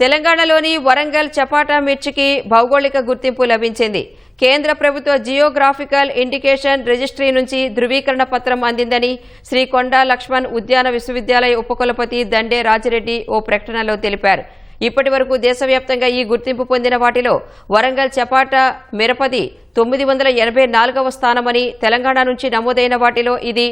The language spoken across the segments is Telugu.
తెలంగాణలోని వరంగల్ చపాటా మిర్చికి భౌగోళిక గుర్తింపు లభించింది. కేంద్ర ప్రభుత్వ జియోగ్రాఫికల్ ఇండికేషన్ రిజిస్ట్రీ నుంచి ధృవీకరణ పత్రం అందిందని శ్రీ కొండా లక్ష్మణ్ ఉద్యాన విశ్వవిద్యాలయ ఉపకులపతి దండే రాజిరెడ్డి ఓ ప్రకటనలో తెలిపారు. ఇప్పటి వరకు దేశవ్యాప్తంగా ఈ గుర్తింపు పొందిన వాటిలో వరంగల్ చపాటా మిరపది తొమ్మిది వందల ఎనభై నాలుగవ స్థానమని తెలంగాణ నుంచి నమోదైన వాటిలో ఇది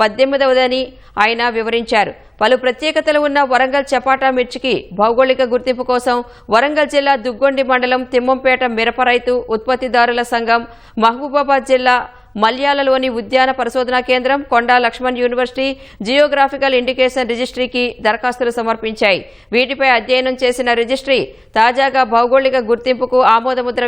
పద్దెనిమిదవదని ఆయన వివరించారు. పలు ప్రత్యేకతలు ఉన్న వరంగల్ చపాటా మిర్చికి భౌగోళిక గుర్తింపు కోసం వరంగల్ జిల్లా దుగ్గొండి మండలం తిమ్మంపేట మిరప రైతు ఉత్పత్తిదారుల సంఘం మహబూబాబాద్ జిల్లా మల్యాలలోని ఉద్యాన పరిశోధనా కేంద్రం Konda Laxman university geographical indication రిజిస్ట్రీకి దరఖాస్తులు సమర్పించాయి. వీటిపై అధ్యయనం చేసిన రిజిస్ట్రీ తాజాగా భౌగోళిక గుర్తింపుకు ఆమోదముద్ర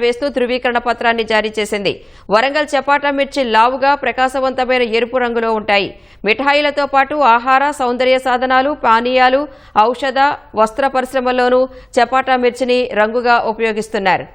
వేస్తూ ధృవీకరణ పత్రాన్ని జారీ చేసింది. వరంగల్ చపాటా మిర్చి లావుగా ప్రకాశవంతమైన ఎరుపు రంగులో ఉంటాయి. మిఠాయిలతో పాటు ఆహార సౌందర్య సాధనాలు పానీయాలు ఔషధ వస్త్ర పరిశ్రమల్లోనూ చపాటా మిర్చిని రంగుగా ఉపయోగిస్తున్నారు.